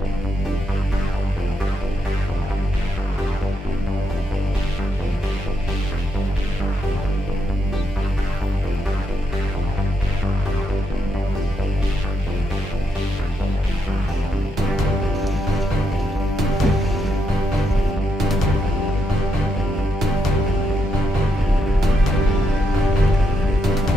Música